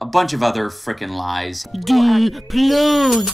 a bunch of other freaking lies. The plant, the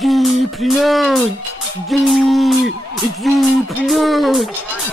the plant, the the plant, the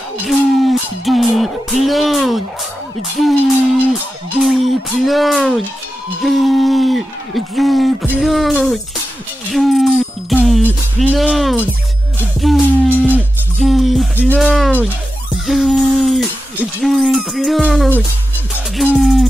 the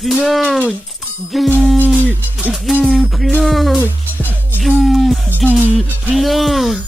the plant, the the plant, the the plant,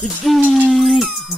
the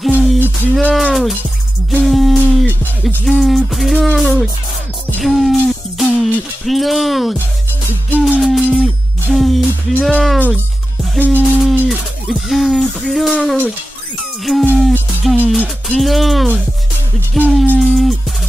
the plant, the the plant, the the plant, the the plant, the the plant, the the plant,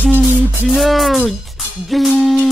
the the the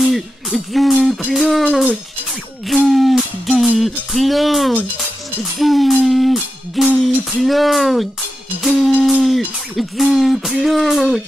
plant, the the plant, the the plant, the the plant, the the plant,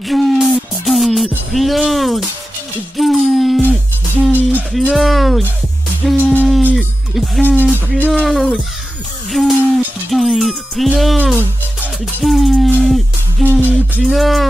the the plant, the the plant, the the plant, the the plant, the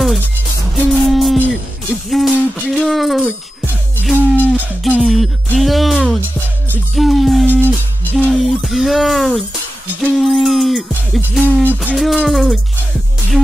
plonk Du, du, plonk Du, du, plonk Du, du, plonk Du,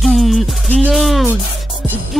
du, plonk Du,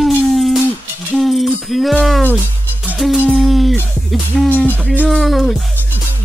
du, plonk Du, du, plonk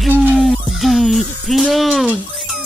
Du, du, plonk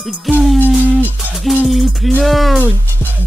plant, the the plant,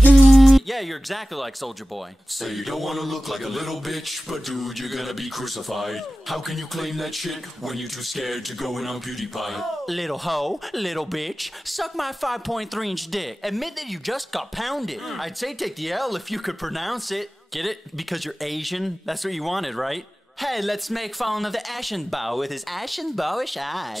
the Yeah, you're exactly like Soulja Boy. Say you don't wanna look like a little bitch, but dude, you're gonna be crucified. How can you claim that shit when you're too scared to go in on PewDiePie? Little hoe, little bitch, suck my 5.3 inch dick. Admit that you just got pounded. Mm. I'd say take the L if you could pronounce it. Get it? Because you're Asian? That's what you wanted, right? Hey, let's make fun of the Ashenbow with his Ashenbowish eyes.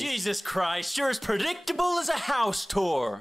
Jesus Christ, you're as predictable as a house tour.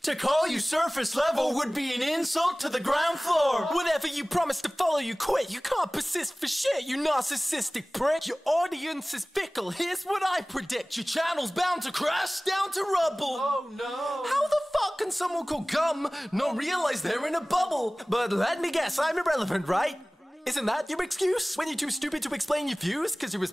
To call you surface level would be an insult to the ground floor. Whatever you promise to follow, you quit. You can't persist for shit, you narcissistic prick. Your audience is fickle. Here's what I predict your channel's bound to crash down to rubble. Oh no. How the fuck can someone called Gum not realize they're in a bubble? But let me guess, I'm irrelevant, right? Isn't that your excuse? When you're too stupid to explain your views because you're as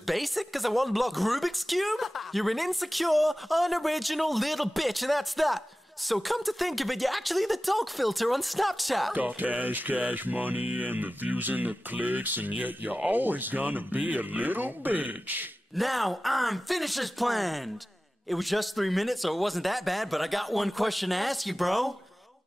basic as a one block Rubik's Cube? you're an insecure, unoriginal little bitch, and that's that. So come to think of it, you're actually the dog filter on Snapchat. Got cash, cash money, and the views and the clicks, and yet you're always gonna be a little bitch. Now I'm finished as planned. It was just three minutes, so it wasn't that bad, but I got one question to ask you, bro.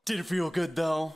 Did it feel good though?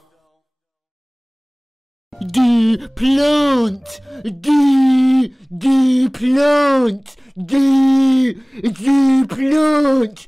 des plantes, des, des plantes, des, des plantes,